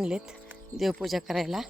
आणलेत. देवपूजा करायला.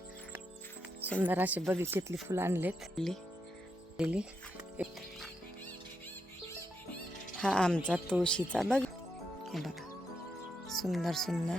सुंदर अशी बगीचेतली फुलं आणलेत. हा आमचा तुळशीचा बग बघा. सुंदर सुंदर.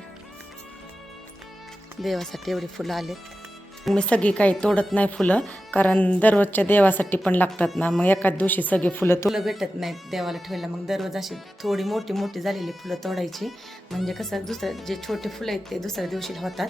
देवासाठी एवढी फुलं आलेत. मी सगळी काही तोडत नाही फुलं कारण दररोजच्या देवासाठी पण लागतात ना. मग एकाच दिवशी सगळी फुलं तुलं भेटत नाहीत देवाला ठेवायला. मग दररोज अशी थोडी मोठी मोठी झालेली फुलं तोडायची. म्हणजे कसं दुसरं जे छोटे फुलं आहेत ते दुसऱ्या दिवशी होतात.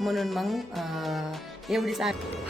म्हणून मग एवढीच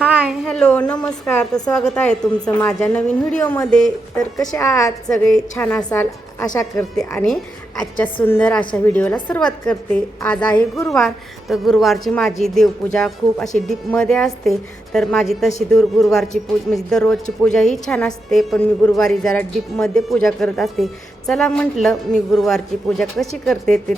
हाय हॅलो नमस्कार. तर स्वागत आहे तुमचं माझ्या नवीन व्हिडिओमध्ये. तर कसे आहात? सगळे छान असाल आशा करते. आणि आजच्या सुंदर अशा व्हिडिओला सुरुवात करते. आज आहे गुरुवार. तर गुरुवारची माझी देवपूजा खूप अशी डीपमध्ये असते. तर माझी तशी दूर गुरुवारची पूज म्हणजे दररोजची पूजा ही छान असते. पण मी गुरुवारी जरा डीपमध्ये पूजा करत असते. चला म्हटलं मी गुरुवारची पूजा कशी करते ते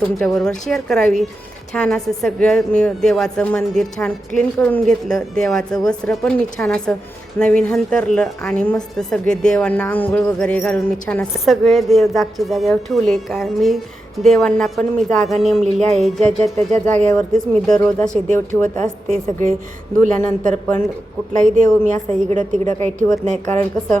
तुमच्याबरोबर शेअर करावी. छान असं सगळं मी देवाचं मंदिर छान क्लीन करून घेतलं. देवाचं वस्त्र पण मी छान असं नवीन हंतरलं आणि मस्त सगळे देवांना आंघोळ वगैरे घालून मी छान असं सगळे देव जागच्या जागेवर ठेवले. कारण मी देवांना पण मी जागा नेमलेली आहे. ज्या ज्या त्याच्या जागेवरतीच मी दररोज असे देव ठेवत असते सगळे धुल्यानंतर पण कुठलाही देव मी असं इकडं तिकडं काही ठेवत नाही. कारण कसं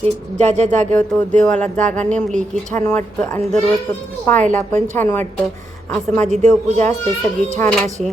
की ज्या ज्या जागेवर तो देवाला जागा नेमली की छान वाटतं आणि दररोज पाहायला पण छान वाटतं. असं माझी देवपूजा असते सगळी छान अशी.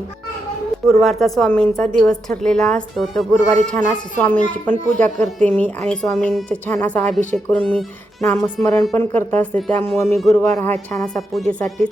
गुरुवारचा स्वामींचा दिवस ठरलेला असतो. तर गुरुवारी छान अशी स्वामींची पण पूजा करते मी आणि स्वामींचा छान असा अभिषेक करून मी नामस्मरण पण करत असते. त्यामुळं मी गुरुवार हा छान असा पूजेसाठीच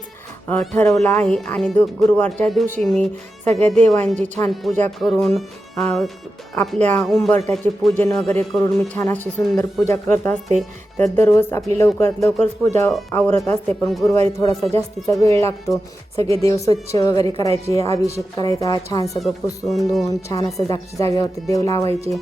ठरवला आहे. आणि दु गुरुवारच्या दिवशी मी सगळ्या देवांची छान पूजा करून आपल्या उंबरट्याचे पूजन वगैरे करून मी छान अशी सुंदर पूजा करत असते. तर दररोज आपली लवकरात लवकरच पूजा आवरत असते. पण गुरुवारी थोडासा जास्तीचा वेळ लागतो. सगळे देव स्वच्छ वगैरे करायचे अभिषेक करायचा छान सगळं पुसून धुवून छान असं जागच्या जागेवरती देव लावायचे.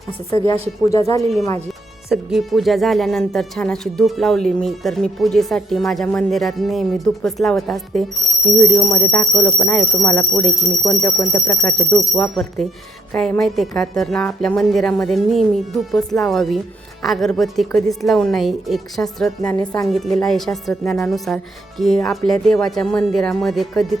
असं सगळी अशी पूजा झालेली माझी. सगळी पूजा झाल्यानंतर छान अशी धूप लावली मी. तर मी पूजेसाठी माझ्या मंदिरात नेहमी धूपच लावत असते. मी व्हिडिओमध्ये दाखवलं पण आहे तुम्हाला पुढे की मी कोणत्या कोणत्या प्रकारचे धूप वापरते. काय माहिती आहे का? तर ना आपल्या मंदिरामध्ये नेहमी धूपच लावावी. अगरबत्ती कधीच लावू नाही एक शास्त्रज्ञाने सांगितलेलं आहे शास्त्रज्ञानानुसार की आपल्या देवाच्या मंदिरामध्ये कधीच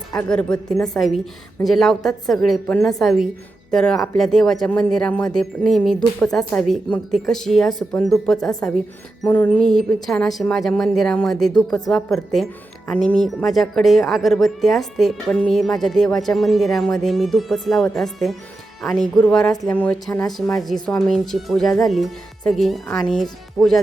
अगरबत्ती नसावी. म्हणजे लावतात सगळे पण नसावी. तर आपल्या देवाच्या मंदिरामध्ये नेहमी धूपच असावी मग ती कशीही असू पण धूपच असावी. म्हणून मीही छान अशी माझ्या मंदिरामध्ये धूपच वापरते आणि मी माझ्याकडे अगरबत्ती असते पण मी माझ्या देवाच्या मंदिरामध्ये मी धूपच लावत असते. आणि गुरुवार असल्यामुळे छान अशी माझी स्वामींची पूजा झाली सगळी. आणि पूजा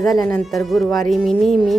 झाल्यानंतर गुरुवारी मी नेहमी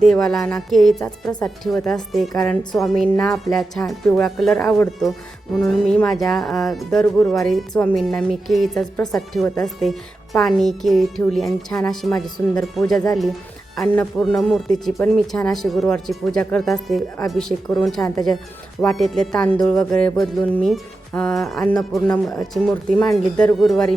देवाला ना केळीचाच प्रसाद ठेवत असते कारण स्वामींना आपल्या छान पिवळा कलर आवडतो. म्हणून मी माझ्या दर गुरुवारी स्वामींना मी केळीचाच प्रसाद ठेवत असते. पाणी केळी ठेवली आणि छान अशी माझी सुंदर पूजा झाली. अन्नपूर्ण मूर्तीची पण मी छान अशी गुरुवारची पूजा करत असते. अभिषेक करून छान त्याच्या वाटेतले तांदूळ वगैरे बदलून मी अन्नपूर्णाची मूर्ती मांडली. दर गुरुवारी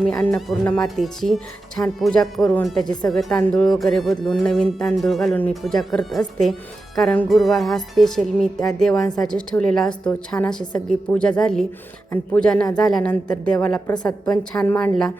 मी अन्नपूर्ण मातेची छान पूजा करून त्याचे सगळे तांदूळ वगैरे बदलून नवीन तांदूळ घालून मी पूजा करत असते. कारण गुरुवार हा स्पेशल मी त्या देवांसाठीच ठेवलेला असतो. छान अशी सगळी पूजा झाली आणि पूजा न झाल्यानंतर देवाला प्रसाद पण छान मांडला.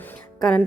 कारण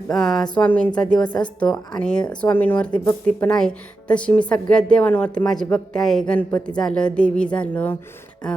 स्वामींचा दिवस असतो आणि स्वामींवरती भक्ती पण आहे. तशी मी सगळ्या देवांवरती माझी भक्ती आहे. गणपती झालं देवी झालं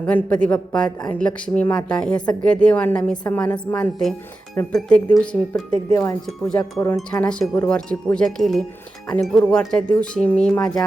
गणपती बाप्पा आणि लक्ष्मी माता या सगळ्या देवांना मी समानच मानते. प्रत्येक दिवशी मी प्रत्येक देवांची पूजा करून छान अशी गुरुवारची पूजा केली. आणि गुरुवारच्या दिवशी मी माझ्या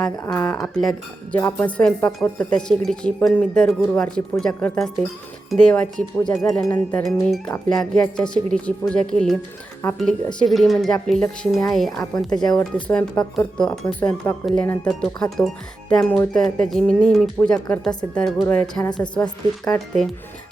आपल्या जे आपण स्वयंपाक करतो त्या शेगडीची पण मी दर गुरुवारची पूजा करत असते. देवाची पूजा झाल्यानंतर मी आपल्या गॅसच्या शेगडीची पूजा केली. आपली शेगडी म्हणजे आपली लक्ष्मी आहे. आपण त्याच्यावरती स्वयंपाक करतो. आपण स्वयंपाक केल्यानंतर तो खातो. त्यामुळे त्या त्याची मी नेहमी पूजा करत असते दर गुरुवारी छान असं स्वस्तिक काढते.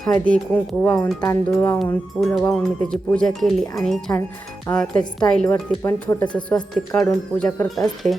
हळदी कुंकू वाहून तांदूळ वाहून फुलं वाहून मी त्याची पूजा केली आणि छान त्याच्या स्टाईलवरती पण छोटंसं स्वस्तिक काढून पूजा करत असते.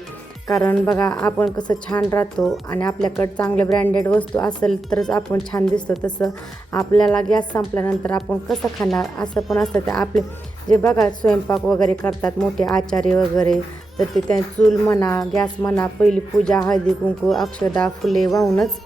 कारण बघा आपण कसं छान राहतो आणि आपल्याकडं चांगलं ब्रँडेड वस्तू असेल तरच आपण छान दिसतो. तसं आपल्याला गॅस संपल्यानंतर आपण कसं खाणार? असं पण असतं. ते आपले जे बघा स्वयंपाक वगैरे करतात मोठे आचार्य वगैरे तर ते त्या चूल म्हणा गॅस म्हणा पहिली पूजा हळदी कुंकू अक्षदा फुले वाहूनच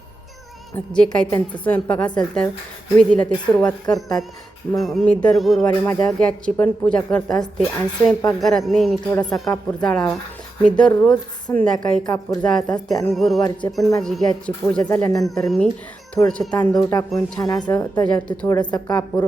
जे काही त्यांचं स्वयंपाक असेल त्या विधीला ते सुरुवात करतात. मग मी दर गुरुवारी माझ्या गॅसची पण पूजा करत असते आणि स्वयंपाकघरात नेहमी थोडासा कापूर जाळावा. मी दररोज संध्याकाळी कापूर जाळत असते आणि गुरुवारचे पण माझी गॅसची पूजा झाल्यानंतर मी थोडंसं तांदूळ टाकून छान असं त्याच्यावरती थोडंसं कापूर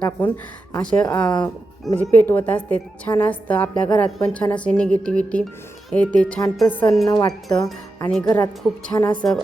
टाकून असे म्हणजे पेटवत असते. छान असतं. आपल्या घरात पण छान असे निगेटिव्हिटी येते. छान प्रसन्न वाटतं. आणि घरात खूप छान असं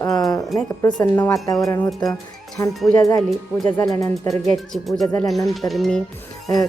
नाही का प्रसन्न वातावरण होतं. छान पूजा झाली. पूजा झाल्यानंतर गॅसची पूजा झाल्यानंतर मी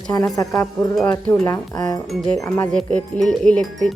छान असा कापूर ठेवला. म्हणजे माझे एक एक इलेक्ट्रिक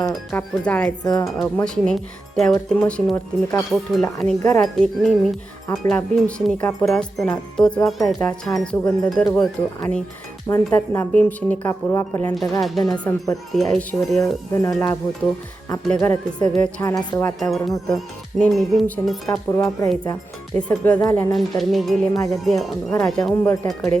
कापूर जाळायचं मशीन आहे. त्यावरती मशीनवरती मी कापूर ठेवला. आणि घरात एक नेहमी आपला भीमशिनी कापूर असतो ना तोच वापरायचा. छान सुगंध दरवळतो. आणि म्हणतात ना भीमशिनी कापूर वापरल्यानंतर धनसंपत्ती ऐश्वर धन लाभ होतो. आपल्या घरातील सगळं छान असं वातावरण होतं. नेहमी भीमशिनीच कापूर वापरायचा. ते सगळं झाल्यानंतर मी गेले माझ्या देव घराच्या उंबरट्याकडे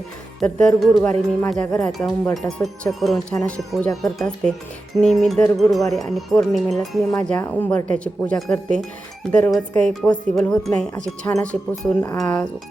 तर दर गुरुवारी मी माझ्या घराचा उंबरटा स्वच्छ करून छान अशी पूजा करत असते. नेहमी दर गुरुवारी आणि पौर्णिमेलाच मी माझ्या उंबरट्याची पूजा करते. दररोज काही पॉसिबल होत नाही. अशी छान अशी पुसून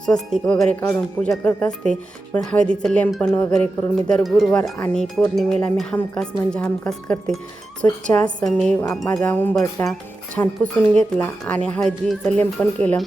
स्वस्तिक वगैरे काढून पूजा करत असते. पण हळदीचं लेंपण वगैरे करून मी दर गुरुवार आणि पौर्णिमेला मी हमखास म्हणजे हमखास करते. स्वच्छ असं मी माझा उंबरटा छान पुसून घेतला आणि हळदीचं लेंपन केलं.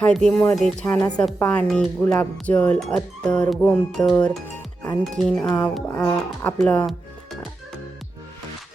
हळदीमध्ये छान असं पाणी गुलाबजल अत्तर गोमतर आणखीन आपलं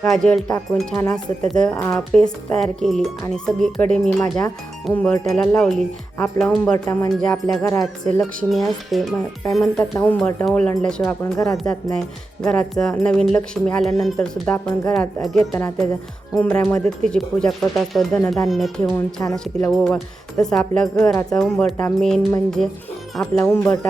काजल टाकून छान असं त्याचं पेस्ट तयार केली आणि सगळीकडे मी माझ्या उंबरट्याला लावली. आपला उंबरटा म्हणजे आपल्या घराचे लक्ष्मी असते. म काय म्हणतात ना उंबरटा ओलांडल्याशिवाय आपण घरात जात नाही. घराचं नवीन लक्ष्मी आल्यानंतर सुद्धा आपण घरात घेताना त्याच्या उंबऱ्यामध्ये तिची पूजा करत असतो. धनधान्य ठेवून छान अशी तिला ओवा. तसं आपल्या घराचा उंबरटा मेन म्हणजे आपला उंबरटा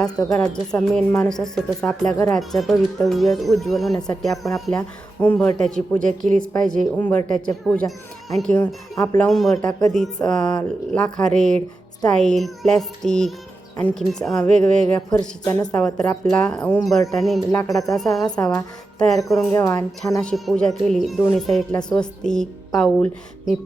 असतो. घरात जसा मेन माणूस असतो तसं आपल्या घराचं भवितव्य उज्ज्वल होण्यासाठी आपण आपल्या उंबरठ्याची पूजा केलीच पाहिजे. उंबरट्याच्या पूजा आणखी आपला उंबरटा कधीच लाखारेड लाखा रेड स्टाईल प्लॅस्टिक आणखीन वेगवेगळ्या फरशीचा नसावा तर आपला उंबरटा नेहमी लाकडाचा असा असावा तयार करून घ्यावा आणि छान अशी पूजा केली. दोन्ही साईडला स्वस्तिक पाऊल. मी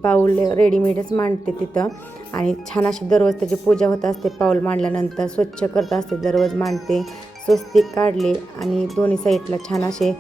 पाऊल रेडीमेडच मांडते तिथं आणि छान अशी दररोज त्याची पूजा होत असते. पाऊल मांडल्यानंतर स्वच्छ करत असते दररोज मांडते. स्वस्तिक काढले आणि दोन्ही साईडला छान असे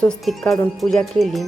स्वस्तिक काढून पूजा केली.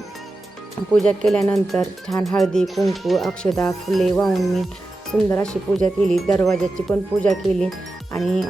पूजा केल्यानंतर छान हळदी कुंकू अक्षदा फुले वाहून मी सुंदर अशी पूजा केली. दरवाजाची पण पूजा केली. आणि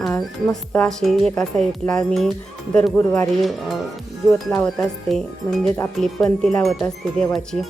मस्त अशी एका साईडला मी दर गुरुवारी ज्योत लावत असते. म्हणजेच आपली पंती लावत असते देवाची.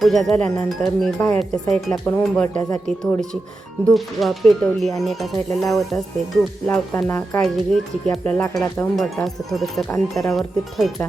पूजा झाल्यानंतर मी बाहेरच्या साईडला पण उंबरट्यासाठी थोडीशी धूप पेटवली आणि एका साईडला लावत असते. धूप लावताना काळजी घ्यायची की आपला लाकडाचा उंबरटा असतो थोडंसं अंतरावरती ठेवायचा.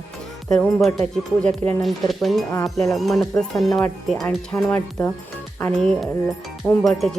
तर उंबरट्याची पूजा केल्यानंतर पण आपल्याला मन प्रसन्न वाटते आणि छान वाटतं. आणि ल-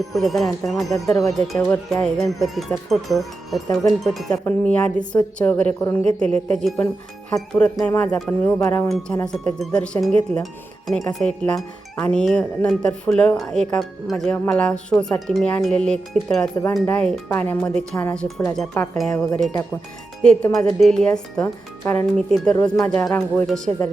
पूजा झाल्यानंतर माझ्या दरवाजाच्या वरती आहे गणपतीचा फोटो. तर त्या गणपतीचा पण मी आधी स्वच्छ वगैरे करून घेतलेले. त्याची पण हात पुरत नाही माझा पण मी उभा राहून छान असं त्याचं दर्शन घेतलं आणि एका साईडला. आणि नंतर फुलं एका म्हणजे मला शोसाठी मी आणलेले एक पितळाचं भांडं आहे. पाण्यामध्ये छान असे फुलाच्या पाकळ्या वगैरे टाकून. ते तर माझं डेली असतं. कारण मी ते दररोज माझ्या रांगोळीच्या शेजारी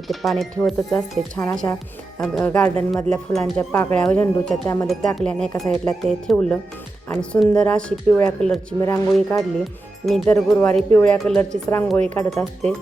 ते पाणी ठेवतच असते. छान अशा ग- गार्डनमधल्या फुलांच्या पाकळ्या झेंडूच्या त्यामध्ये टाकल्याने एका साईडला ते ठेवलं आणि सुंदर अशी पिवळ्या कलरची मी रांगोळी काढली. मी दर गुरुवारी पिवळ्या कलरचीच रांगोळी काढत असते.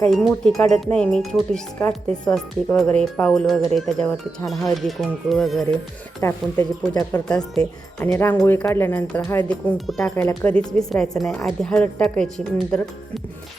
काही मोठी काढत नाही मी छोटीशीच काढते. स्वस्तिक वगैरे पाऊल वगैरे त्याच्यावरती छान हळदी कुंकू वगैरे टाकून त्याची पूजा करत असते. आणि रांगोळी काढल्यानंतर हळदी कुंकू टाकायला कधीच विसरायचं नाही. आधी हळद टाकायची नंतर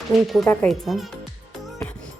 कुंकू टाकायचं.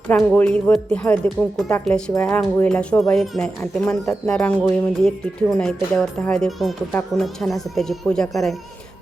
रांगोळीवरती हळदी कुंकू टाकल्याशिवाय रांगोळीला शोभा येत नाही. आणि ते म्हणतात ना रांगोळी म्हणजे एकटी ठेवू नये. त्याच्यावरती हळदी कुंकू टाकूनच छान असं त्याची पूजा कराय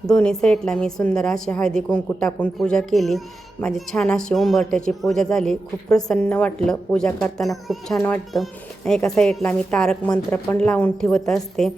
दोन्ही साईडला मी सुंदर अशी हळदी कुंकू टाकून पूजा केली. माझी छान अशी उंबरट्याची पूजा झाली. खूप प्रसन्न वाटलं. पूजा करताना खूप छान वाटतं. एका साईडला मी तारक मंत्र पण लावून ठेवत असते.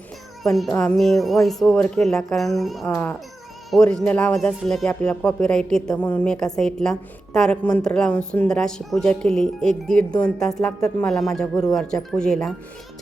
पण मी व्हॉईस ओव्हर केला कारण ओरिजिनल आवाज असला की आपल्याला कॉपीराईट येतं म्हणून मी एका साईडला तारक मंत्र लावून सुंदर अशी पूजा केली. एक दीड दोन तास लागतात मला माझ्या गुरुवारच्या पूजेला.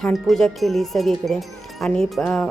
छान पूजा केली सगळीकडे. आणि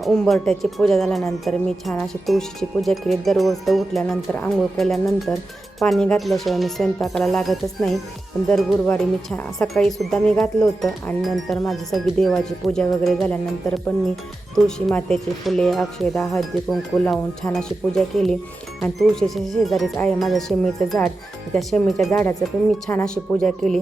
उंबरट्याची पूजा झाल्यानंतर मी छान अशी तुळशीची पूजा केली. दररोज तर उठल्यानंतर आंघोळ केल्यानंतर पाणी घातल्याशिवाय मी स्वयंपाकाला लागतच नाही. पण दर गुरुवारी मी छान सकाळीसुद्धा मी घातलं होतं आणि नंतर माझी सगळी देवाची पूजा वगैरे झाल्यानंतर पण मी तुळशी मातेची फुले अक्षदा हळदी कुंकू लावून छान अशी पूजा केली. आणि तुळशीच्या शेजारीच आहे माझं शेमीचं झाड. त्या शमीच्या झाडाचं पण मी छान अशी पूजा केली.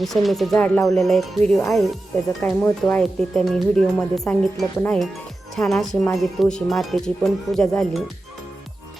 मी शमीचं झाड लावलेला एक व्हिडिओ आहे. त्याचं काय महत्त्व आहे ते त्या मी व्हिडिओमध्ये सांगितलं पण आहे. छान अशी माझी तुळशी मातेची पण पूजा झाली.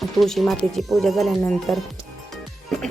तुळशी मातेची पूजा झाल्यानंतर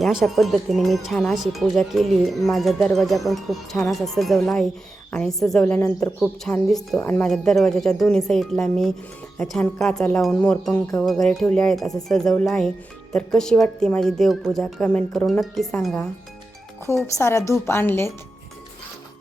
या अशा पद्धतीने मी छान अशी पूजा केली. माझा दरवाजा पण खूप छान असा सजवला आहे. आणि सजवल्यानंतर खूप छान दिसतो. आणि माझ्या दरवाजाच्या दोन्ही साईडला मी छान काचा लावून मोरपंख वगैरे ठेवले आहेत असं सजवलं आहे. तर कशी वाटते माझी देवपूजा? कमेंट करून नक्की सांगा. खूप साऱ्या धूप आणलेत.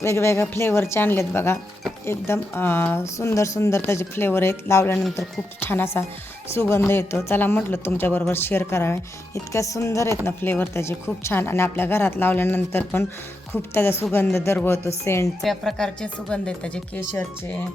वेगवेगळ्या फ्लेवरचे आणलेत बघा. एकदम सुंदर सुंदर त्याचे फ्लेवर आहेत. लावल्यानंतर खूप छान असा सुगंध येतो. चला म्हटलं तुमच्याबरोबर शेअर करावे. इतक्या सुंदर आहेत ना फ्लेवर त्याचे. खूप छान. आणि आपल्या घरात लावल्यानंतर पण खूप त्याचा सुगंध दरवळतो. सेंट त्या प्रकारचे सुगंध आहेत त्याचे. केशरचे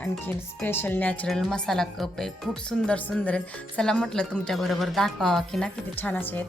आणखी स्पेशल नॅचरल मसाला कप आहे. खूप सुंदर सुंदर आहेत चला म्हटलं तुमच्याबरोबर दाखवावा की ना किती छान असे आहेत.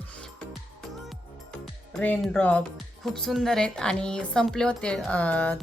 रेनड्रॉप खूप सुंदर आहेत आणि संपले होते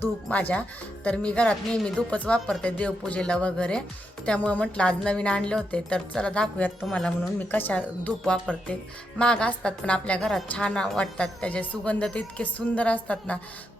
धूप माझ्या. तर मी घरात नेहमी धूपच वापरते देवपूजेला वगैरे. त्यामुळे म्हटलं आज नवीन आणले होते तर चला दाखवूयात तुम्हाला म्हणून मी कशा धूप वापरते. महाग असतात पण आपल्या घरात छान वाटतात. त्याचे सुगंध तर इतके सुंदर असतात ना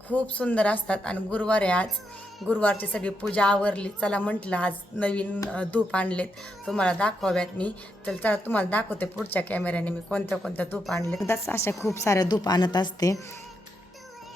खूप सुंदर असतात. आणि गुरुवार आहे आज गुरुवारची सगळी पूजा आवरली. चला म्हटलं आज नवीन धूप आणलेत. तुम्हाला दाखवाव्यात मी. तर चला तुम्हाला दाखवते पुढच्या कॅमेऱ्याने मी कोणत्या कोणत्या धूप आणले तसं अशा खूप साऱ्या धूप आणत असते.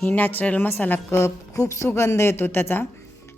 ही नॅचरल मसाला कप खूप सुगंध येतो त्याचा.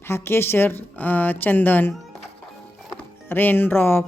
हा केशर चंदन रेनड्रॉप.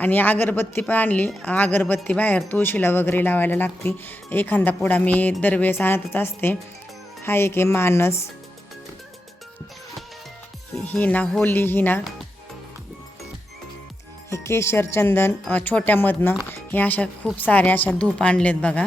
आणि अगरबत्ती पण आणली. अगरबत्ती बाहेर तुळशीला वगैरे लावायला लागते. एखादा पुडा मी दरवेळेस आणतच असते. हा एक आहे मानस. ही- ना होली ही ना हे केशर चंदन छोट्यामधनं. हे अशा खूप साऱ्या अशा धूप आणलेत बघा.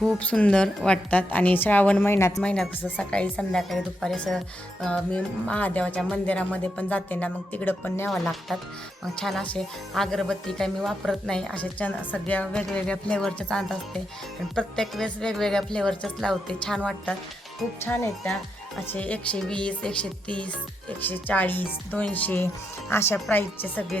खूप सुंदर वाटतात. आणि श्रावण महिन्यात महिन्यात कसं सकाळी संध्याकाळी दुपारी असं मी महादेवाच्या मंदिरामध्ये पण जाते ना मग तिकडं पण न्यावं लागतात. मग छान असे अगरबत्ती काही मी वापरत नाही असे छान सगळ्या वेगवेगळ्या फ्लेवरच्याच आणत असते. आणि प्रत्येक वेळेस वेगवेगळ्या फ्लेवरच्याच लावते छान वाटतात. खूप छान आहेत त्या. असे एकशे वीस एकशे तीस एकशे चाळीस दोनशे अशा प्राईजचे सगळे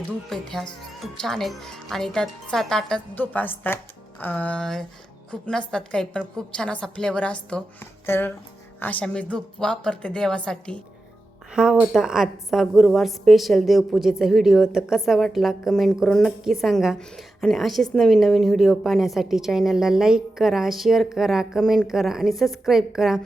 धूप आहेत ह्या. खूप छान आहेत. आणि त्यात सात आठच धूप असतात. खूप नसतात काही पण खूप छान असा फ्लेवर असतो. तर अशा मी धूप वापरते देवासाठी. हा होता आजचा गुरुवार स्पेशल देवपूजेचा व्हिडिओ तर कसा वाटला कमेंट करून नक्की सांगा. आणि असेच नवीन नवीन व्हिडिओ पाहण्यासाठी चॅनलला लाईक करा शेअर करा कमेंट करा आणि सबस्क्राईब करा.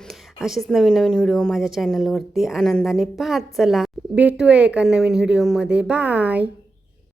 असेच नवीन नवीन व्हिडिओ माझ्या चॅनलवरती आनंदाने पाहत चला. भेटूया एका नवीन व्हिडिओमध्ये बाय